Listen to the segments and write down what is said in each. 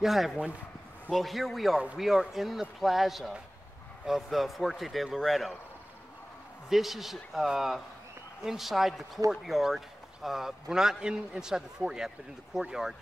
Yeah, I have one. Well, here we are. We are in the plaza of the Fuerte de Loreto. This is uh, inside the courtyard. Uh, we're not in inside the fort yet, but in the courtyard.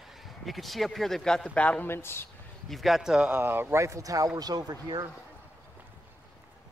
You can see up here they've got the battlements. You've got the uh, rifle towers over here.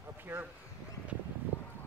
Up here,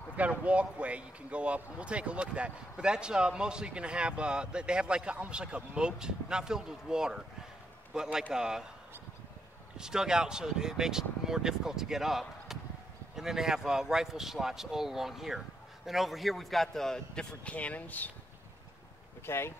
they've got a walkway you can go up, we'll take a look at that. But that's uh, mostly going to have. Uh, they- they have like a, almost like a moat, not filled with water, but like a. It's dug out so it makes it more difficult to get up. And then they have uh, rifle slots all along here. Then over here we've got the different cannons. Okay.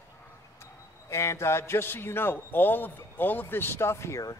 And uh, just so you know, all of all of this stuff here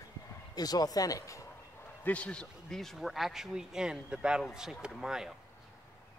is authentic. This is these were actually in the Battle of Cinco de Mayo.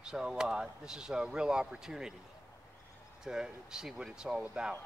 So uh, this is a real opportunity to see what it's all about.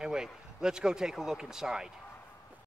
Anyway, let's go take a look inside.